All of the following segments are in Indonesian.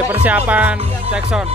cek persiapan cek sound.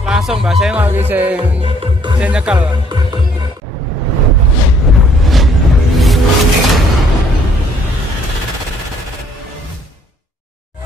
Langsung Mbak Sengok iki sing sing nyekel.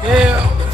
Ini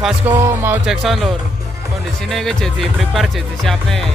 Vasco mau cek sound lur. Kondisinya ini jadi prepare jadi siap nih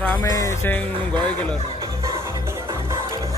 rame sing nunggu iki lur.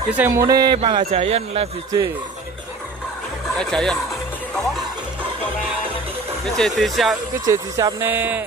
Iki sing muni Panggajayan live DJ eh Jayan iki jadi siap iki jadi siap nih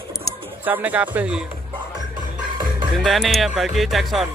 siap nih iki Dinteni bagi cek sound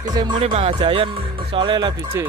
iki sing muni Panggajayan soalnya live DJ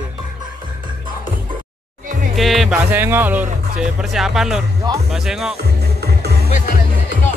Oke, Mbak Sengok lur, J persiapan lur. Mbak Sengok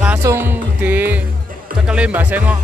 langsung di cekeli Mbak Sengok.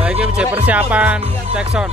Nah, ini persiapan cek sound.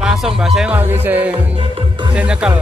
Langsung Mbak Sengok sing sing nyekel.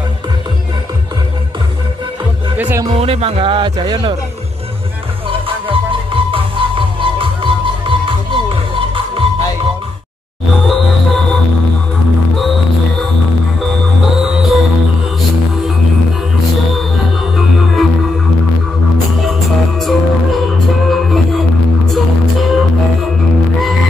Iki sing muni Mangga Jaya lur.